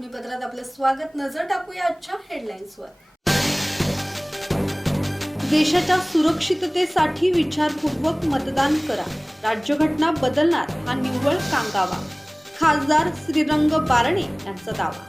बातमीपत्रात आपलं स्वागत. नजर टाकूया आजच्या हेडलाईन्सवर देशाच्या सुरक्षिततेसाठी विचारपूर्वक मतदान करा. राज्यघटना बदलणार हा निव्वळ कांगावा. खासदार श्रीरंग बारणे यांचा दावा.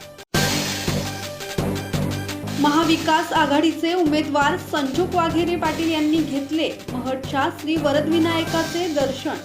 महाविकास आघाडीचे उमेदवार संजोग वाघेरे पाटील यांनी घेतले महटच्या श्री वरदविनायकाचे दर्शन.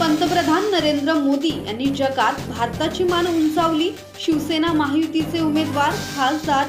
पंतप्रधान नरेंद्र मोदी यांनी जगात भारताची मान उंचावली. शिवसेना महायुतीचे उमेदवार खासदार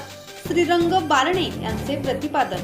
श्रीरंग बारणे यांचे प्रतिपादन.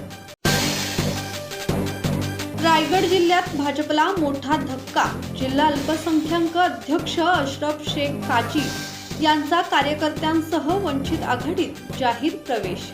रायगड जिल्ह्यात भाजपला मोठा धक्का. जिल्हा अल्पसंख्याक अध्यक्ष अशरफ शेख काजी यांचा कार्यकर्त्यांसह वंचित आघाडीत जाहीर प्रवेश.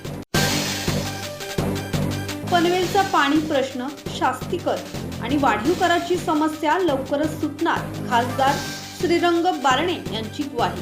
पनवेलचा पाणी प्रश्न शास्तीकर आणि वाढीव कराची समस्या लवकरच सुटणार खासदार श्रीरंग बारणे यांची ग्वाही.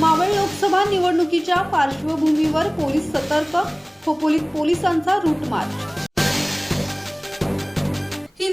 मावळ लोकसभा निवडणुकीच्या पार्श्वभूमीवर पोलीस सतर्क खोपोलीत पोलिसांचा रूट मार्च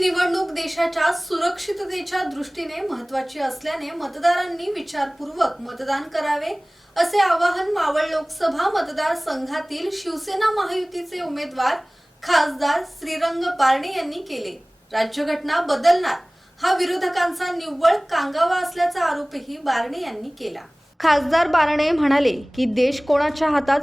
निवडणूक देशाच्या सुरक्षिततेच्या दृष्टीने महत्वाची असल्याने मतदारांनी विचारपूर्वक मतदान करावे असे आवाहन मावळ लोकसभा मतदारसंघातील शिवसेना महायुतीचे उमेदवार खासदार श्रीरंग बारणे यांनी केले. राज्यघटना बदलणार हा विरोधकांचा निव्वळ कांगावा असल्याचा आरोपही बारणे यांनी केला. खासदार बारणे म्हणाले की देश कोणाच्या हातात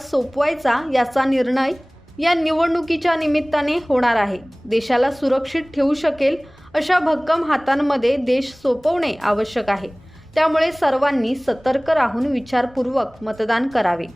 सोपवायचा याचा निर्णय या निवडणुकीच्या निमित्ताने होणार आहे. देशाला सुरक्षित ठेवू शकेल अशा भक्कम हातांमध्ये देश सोपवणे आवश्यक आहे. त्यामुळे सर्वांनी सतर्क राहून विचारपूर्वक मतदान करावे.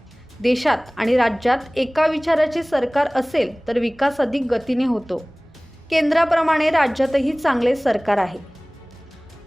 देशात आणि राज्यात एका विचाराचे सरकार असेल तर विकास अधिक गतीने होतो. केंद्राप्रमाणे राज्यातही चांगले सरकार आहे.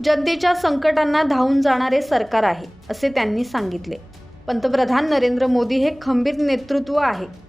जनतेच्या संकटांना धावून जाणारे सरकार आहे असे त्यांनी सांगितले. पंतप्रधान नरेंद्र मोदी हे खंबीर नेतृत्व आहे.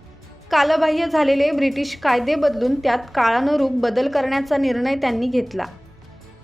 कालबाह्य झालेले ब्रिटिश कायदे बदलून त्यात काळानुरूप बदल करण्याचा निर्णय त्यांनी घेतला.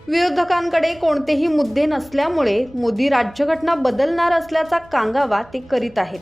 विरोधकांकडे कोणतेही मुद्दे नसल्यामुळे मोदी राज्यघटना बदलणार असल्याचा कांगावा ते करीत आहेत.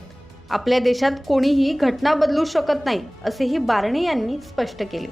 आपल्या देशात कोणीही घटना बदलू शकत नाही असेही बारणे यांनी स्पष्ट केले.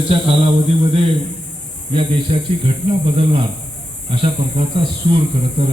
कालावधीमध्ये या देशाची घटना बदलणार अशा प्रकारचा सूर खरं तर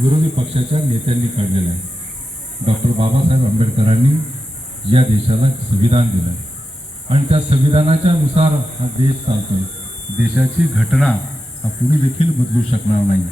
विरोधी पक्षाच्या नेत्यांनी काढलेला आहे. डॉक्टर बाबासाहेब आंबेडकरांनी या देशाला संविधान दिलं आणि त्या संविधानाच्या नुसार हा देश चालतोय. देशाची घटना हा कुणी देखील बदलू शकणार नाही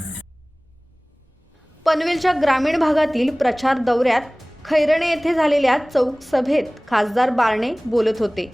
पनवेलच्या ग्रामीण भागातील प्रचार दौऱ्यात खैरणे येथे झालेल्या चौक सभेत खासदार बारणे बोलत होते.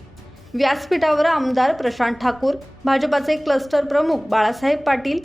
व्यासपीठावर आमदार प्रशांत ठाकूर भाजपाचे क्लस्टर प्रमुख बाळासाहेब पाटील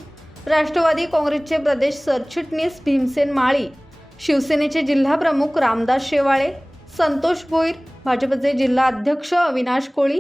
राष्ट्रवादी काँग्रेसचे प्रदेश सरचिटणीस भीमसेन माळी शिवसेनेचे जिल्हाप्रमुख रामदास शेवाळे संतोष भोईर भाजपचे जिल्हा अध्यक्ष अविनाश कोळी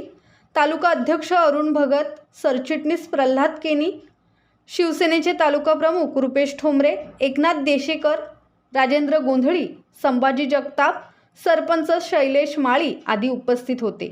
तालुका अध्यक्ष अरुण भगत सरचिटणीस प्रल्हाद केनी शिवसेनेचे तालुका प्रमुख रुपेश ठोंबरे एकनाथ देशेकर राजेंद्र गोंधळी संभाजी जगताप सरपंच शैलेश माळी आदी उपस्थित होते.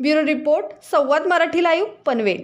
Bureau report Samvad Marathi live Panvel.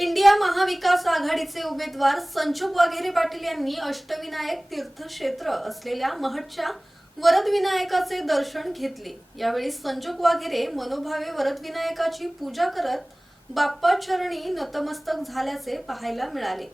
India महाविकास आघाडीचे उमेदवार संजोग वाघेरे पाटील यांनी अष्टविनायक तीर्थक्षेत्र असलेल्या महटच्या वरदविनायकाचे दर्शन घेतले. यावेळी संजोग वाघेरे मनोभावे वरदविनायकाची पूजा करत बाप्पा चरणी नतमस्तक झाल्याचे पाहायला मिळाले.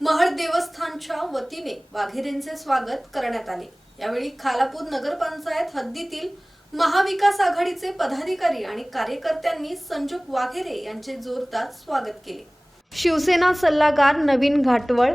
महड देवस्थानच्या वतीने वाघेरेंचे स्वागत करण्यात आले. यावेळी खालापूर नगरपंचायत हद्दीतील महाविकास आघाडीचे पदाधिकारी आणि कार्यकर्त्यांनी संजोग वाघेरे यांचे जोरदार स्वागत केले. शिवसेना सल्लागार नवीन घाटवळ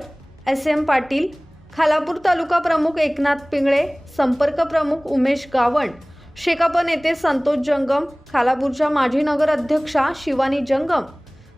एस एम पाटील खालापूर तालुका प्रमुख एकनाथ पिंगळे संपर्क प्रमुख उमेश गावण शेकाप नेते संतोष जंगम खालापूरच्या माजी नगर अध्यक्षा शिवानी जंगम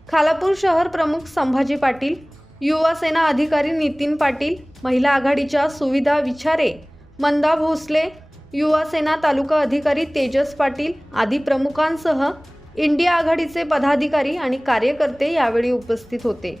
खालापूर शहर प्रमुख संभाजी पाटील युवा सेना अधिकारी नितीन पाटील महिला आघाडीच्या सुविधा विचारे मंदा भोसले युवा सेना तालुका अधिकारी तेजस पाटील आदी प्रमुखांसह इंडिया आघाडीचे पदाधिकारी आणि कार्यकर्ते यावेळी उपस्थित होते.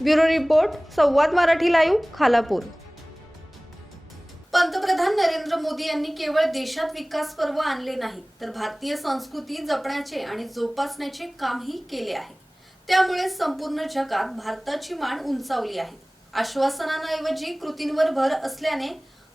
ब्युरो रिपोर्ट संवाद मराठी लाईव्ह खालापूर. पंतप्रधान नरेंद्र मोदी यांनी केवळ देशात विकास पर्व आणले नाही तर भारतीय संस्कृती जपण्याचे आणि जोपासण्याचे कामही केले आहे. त्यामुळे संपूर्ण जगात भारताची मान उंचावली आहे. आश्वासनांऐवजी कृतींवर भर असल्याने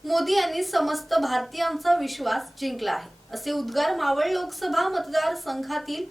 मोदी यांनी समस्त भारतीयांचा विश्वास जिंकला आहे. असे उद्गार मावळ लोकसभा मतदारसंघातील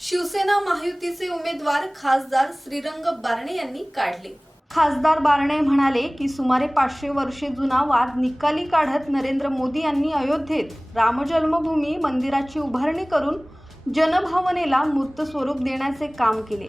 शिवसेना महायुतीचे उमेदवार खासदार श्रीरंग बारणे यांनी काढले. खासदार बारणे म्हणाले की सुमारे पाचशे वर्षे जुना वाद निकाली काढत नरेंद्र मोदी यांनी अयोध्येत रामजन्मभूमी मंदिराची उभारणी करून जनभावनेला मूर्त स्वरूप देण्याचे काम केले.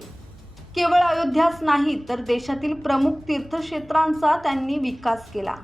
केवळ अयोध्याच नाही तर देशातील प्रमुख तीर्थक्षेत्रांचा त्यांनी विकास केला.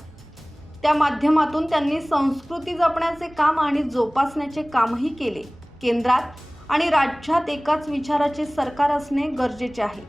त्या माध्यमातून त्यांनी संस्कृती जपण्याचे काम आणि जोपासण्याचे कामही केले. केंद्रात आणि राज्यात एकाच विचाराचे सरकार असणे गरजेचे आहे.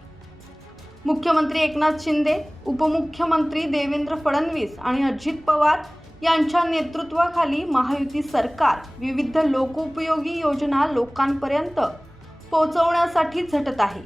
मुख्यमंत्री एकनाथ शिंदे उपमुख्यमंत्री देवेंद्र फडणवीस आणि अजित पवार यांच्या नेतृत्वाखाली महायुती सरकार विविध लोकोपयोगी योजना लोकांपर्यंत पोहोचवण्यासाठी झटत आहे.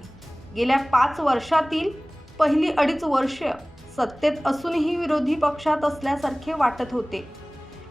गेल्या पाच वर्षातील पहिली अडीच वर्ष सत्तेत असूनही विरोधी पक्षात असल्यासारखे वाटत होते.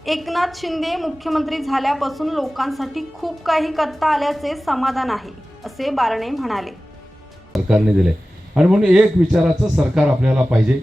एकनाथ शिंदे मुख्यमंत्री झाल्यापासून लोकांसाठी खूप काही करता आल्याचे समाधान आहे असे बारणे म्हणाले. सरकारने दिले. आणि म्हणून एक विचाराचं सरकार आपल्याला पाहिजे.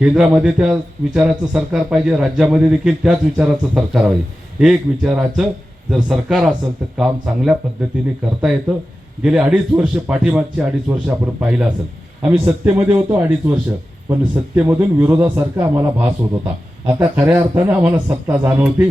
केंद्रामध्ये त्या विचाराचं सरकार पाहिजे राज्यामध्ये देखील त्याच विचाराचं सरकार पाहिजे. एक विचाराचं जर सरकार असेल तर काम चांगल्या पद्धतीने करता येतं. गेले अडीच वर्ष पाठीमागचे अडीच वर्ष आपण पाहिलं असेल. आम्ही सत्तेमध्ये होतो अडीच वर्ष. पण सत्तेमधून विरोधासारखा आम्हाला भास होत होता. आता खऱ्या अर्थानं आम्हाला सत्ता जाणवती.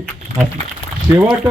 शेवट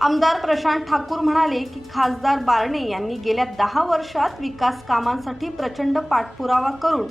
आमदार प्रशांत ठाकूर म्हणाले की खासदार बारणे यांनी गेल्या दहा वर्षात विकास कामांसाठी प्रचंड पाठपुरावा करून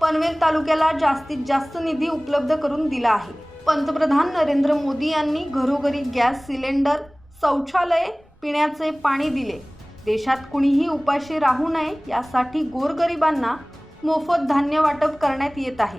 पनवेल तालुक्याला जास्तीत जास्त निधी उपलब्ध करून दिला आहे. पंतप्रधान नरेंद्र मोदी यांनी घरोघरी गॅस सिलेंडर शौचालय पिण्याचे पाणी दिले. देशात कुणीही उपाशी राहू नये यासाठी गोरगरिबांना मोफत धान्य वाटप करण्यात येत आहे.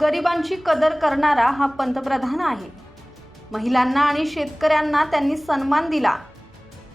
गरिबांची कदर करणारा हा पंतप्रधान आहे. महिलांना आणि शेतकऱ्यांना त्यांनी सन्मान दिला.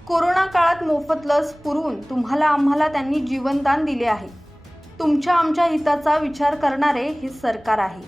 कोरोना काळात मोफत लस पुरवून तुम्हाला आम्हाला त्यांनी जीवनदान दिले आहे. तुमच्या आमच्या हिताचा विचार करणारे हे सरकार आहे.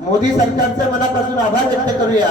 मोदी सरकारचे मनापासून आभार व्यक्त करूया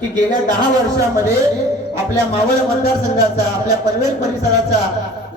की गेल्या दहा वर्षामध्ये आपल्या मावळ मतदारसंघाचा आपल्या पनवेल परिसराचा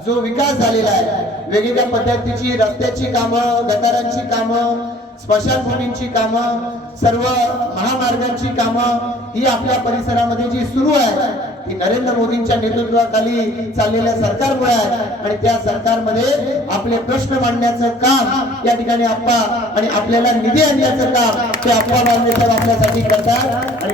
जो विकास झालेला आहे वेगवेगळ्या पद्धतीची रस्त्याची कामं गटारांची कामं स्मशानभूमींची कामं सर्व महामार्गांची कामं ही आपल्या परिसरामध्ये जी सुरू आहे ती नरेंद्र मोदींच्या नेतृत्वाखाली चाललेल्या सरकारमुळे आहे. आणि त्या सरकारमध्ये आपले प्रश्न मांडण्याचं काम या ठिकाणी आप्पा आणि आपल्याला निधी आणण्याचं काम ते आप्पा बांधणेकर आपल्यासाठी करतात. आणि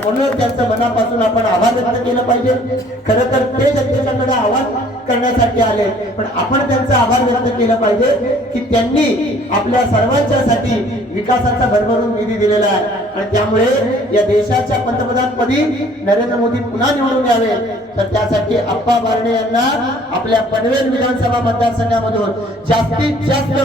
म्हणूनच त्यांचं मनापासून आपण आभार व्यक्त केलं पाहिजे. खरं तर ते जनतेच्याकडे आव्हान करण्यासाठी आले. पण आपण त्यांचा आभार व्यक्त केला पाहिजे की त्यांनी आपल्या सर्वांच्यासाठी विकासाचा भरभरून निधी दिलेला आहे. आणि त्यामुळे या देशाच्या पंतप्रधानपदी नरेंद्र मोदी पुन्हा निवडून यावे. तर त्यासाठी अप्पा बारणे यांना आपल्या पनवेल विधानसभा मतदारसंघामधून जास्तीत जास्त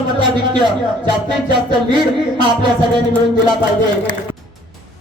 मताधिक्य जास्तीत जास्त लीड हा आपल्या सगळ्यांनी मिळून दिला पाहिजे.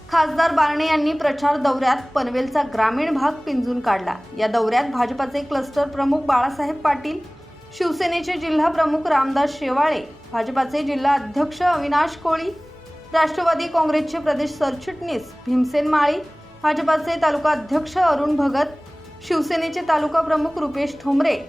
खासदार बारणे यांनी प्रचार दौऱ्यात पनवेलचा ग्रामीण भाग पिंजून काढला. या दौऱ्यात भाजपाचे क्लस्टर प्रमुख बाळासाहेब पाटील शिवसेनेचे जिल्हा प्रमुख रामदास शेवाळे भाजपाचे जिल्हा अध्यक्ष अविनाश कोळी राष्ट्रवादी काँग्रेसचे प्रदेश सरचिटणीस भीमसेन माळी भाजपाचे तालुका अध्यक्ष अरुण भगत शिवसेनेचे तालुका प्रमुख रुपेश ठोंबरे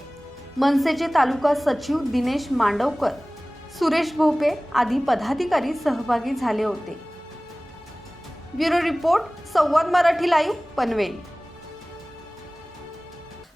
मनसेचे तालुका सचिव दिनेश मांडवकर सुरेश भोपे आदी पदाधिकारी सहभागी झाले होते. ब्युरो रिपोर्ट संवाद मराठी लाईव्ह पनवेल.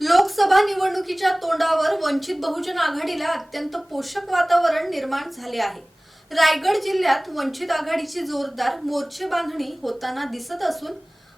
लोकसभा निवडणुकीच्या तोंडावर वंचित बहुजन आघाडीला अत्यंत पोषक वातावरण निर्माण झाले आहे. रायगड जिल्ह्यात वंचित आघाडीची जोरदार मोर्चे बांधणी होताना दिसत असून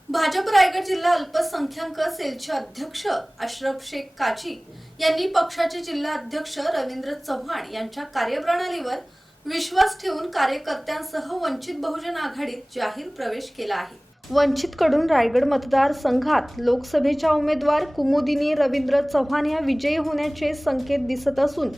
भाजप रायगड जिल्हा अल्पसंख्याक सेलचे अध्यक्ष अशरफ शेख काची यांनी पक्षाचे जिल्हा अध्यक्ष रवींद्र चव्हाण यांच्या कार्यप्रणालीवर विश्वास ठेवून कार्यकर्त्यांसह वंचित बहुजन आघाडीत जाहीर प्रवेश केला आहे. वंचितकडून रायगड मतदारसंघात लोकसभेच्या उमेदवार कुमुदिनी रवींद्र चव्हाण या विजयी होण्याचे संकेत दिसत असून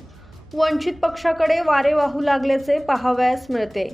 वंचित पक्षाकडे वारे वाहू लागल्याचे पाहावयास मिळते.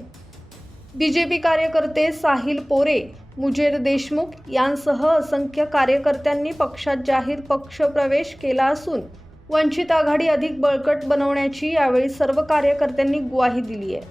बी जे पी कार्यकर्ते साहिल पोरे मुजेर देशमुख यांसह असंख्य कार्यकर्त्यांनी पक्षात जाहीर पक्ष प्रवेश केला असून वंचित आघाडी अधिक बळकट बनवण्याची यावेळी सर्व कार्यकर्त्यांनी ग्वाही दिली आहे.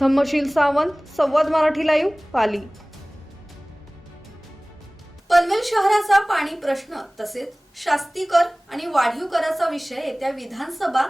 धम्मशील सावंत संवाद मराठी लाईव्ह पाली. पनवेल शहराचा पाणी प्रश्न तसेच शास्तीकर आणि वाढीव कराचा विषय येत्या विधानसभा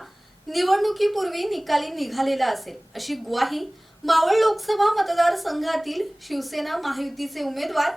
निवडणुकीपूर्वी निकाली निघालेला असेल अशी ग्वाही मावळ लोकसभा मतदारसंघातील शिवसेना महायुतीचे उमेदवार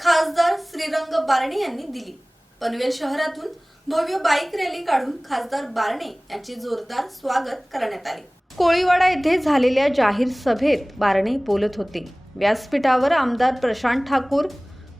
खासदार श्रीरंग बारणे यांनी दिली. पनवेल शहरातून भव्य बाईक रॅली काढून खासदार बारणे यांचे जोरदार स्वागत करण्यात आले. कोळीवाडा येथे झालेल्या जाहीर सभेत बारणे बोलत होते. व्यासपीठावर आमदार प्रशांत ठाकूर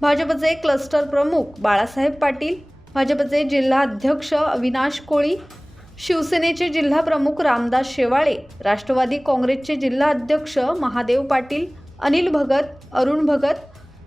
भाजपचे क्लस्टर प्रमुख बाळासाहेब पाटील भाजपचे जिल्हा अध्यक्ष अविनाश कोळी शिवसेनेचे जिल्हा प्रमुख रामदास शेवाळे राष्ट्रवादी काँग्रेसचे जिल्हा अध्यक्ष महादेव पाटील अनिल भगत अरुण भगत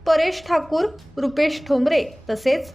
परेश ठाकूर रुपेश ठोंबरे तसेच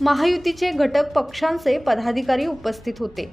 महायुतीचे घटक पक्षांचे पदाधिकारी उपस्थित होते.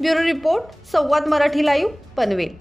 Bureau report Samvad Marathi live Panvel.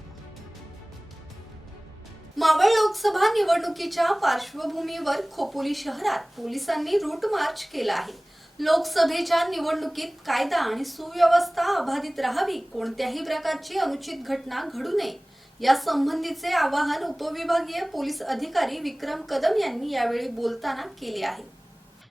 Maval Lok Sabha निवडणुकीच्या पार्श्वभूमीवर खोपोली शहरात पोलिसांनी रूट मार्च केला आहे. लोकसभेच्या निवडणुकीत कायदा आणि सुव्यवस्था अबाधित राहावी कोणत्याही प्रकारची अनुचित घटना घडू नये. या संबंधीचे आवाहन उपविभागीय पोलीस अधिकारी विक्रम कदम यांनी यावेळी बोलताना केले आहे.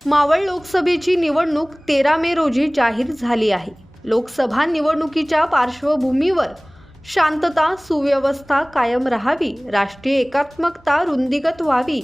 मावळ लोकसभेची निवडणूक तेरा मे रोजी जाहीर झाली आहे. लोकसभा निवडणुकीच्या पार्श्वभूमीवर शांतता सुव्यवस्था कायम राहावी राष्ट्रीय एकात्मकता रुंदीगत व्हावी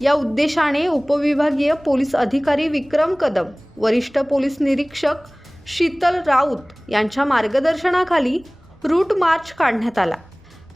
या उद्देशाने उपविभागीय पोलीस अधिकारी विक्रम कदम वरिष्ठ पोलीस निरीक्षक शीतल राऊत यांच्या मार्गदर्शनाखाली रूट मार्च काढण्यात आला.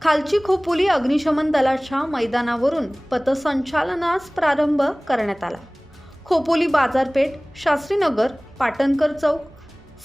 खालची खोपोली अग्निशमन दलाच्या मैदानावरून पथसंचालनास प्रारंभ करण्यात आला. खोपोली बाजारपेठ शास्त्रीनगर पाटणकर चौक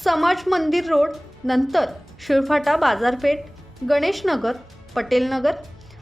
समाज मंदिर रोड नंतर शिळफाटा बाजारपेठ गणेशनगर पटेलनगर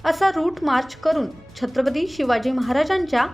असा रूट मार्च करून छत्रपती शिवाजी महाराजांच्या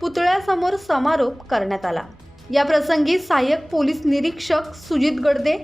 पुतळ्यासमोर समारोप करण्यात आला. या प्रसंगी सहाय्यक पोलीस निरीक्षक सुजित गडदे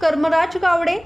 कर्मराज गावडे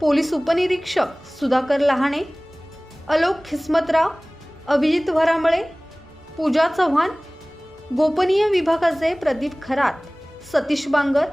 पोलीस उपनिरीक्षक सुधाकर लहाणे अलोक खिस्मतराव अभिजित वरामळे पूजा चव्हाण गोपनीय विभागाचे प्रदीप खरात सतीश बांगर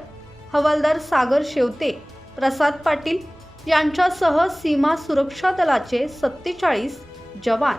हवालदार सागर शेवते प्रसाद पाटील यांच्यासह सीमा सुरक्षा दलाचे सत्तेचाळीस जवान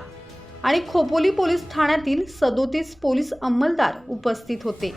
आणि खोपोली पोलीस ठाण्यातील सदोतीस पोलीस अंमलदार उपस्थित होते.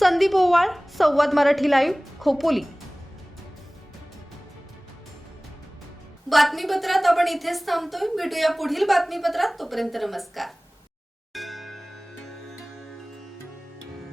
संदीप ओवाळ संवाद मराठी लाईव्ह खोपोली. बातमीपत्रात आपण इथेच थांबतोय. भेटूया पुढील बातमीपत्रात. तोपर्यंत नमस्कार.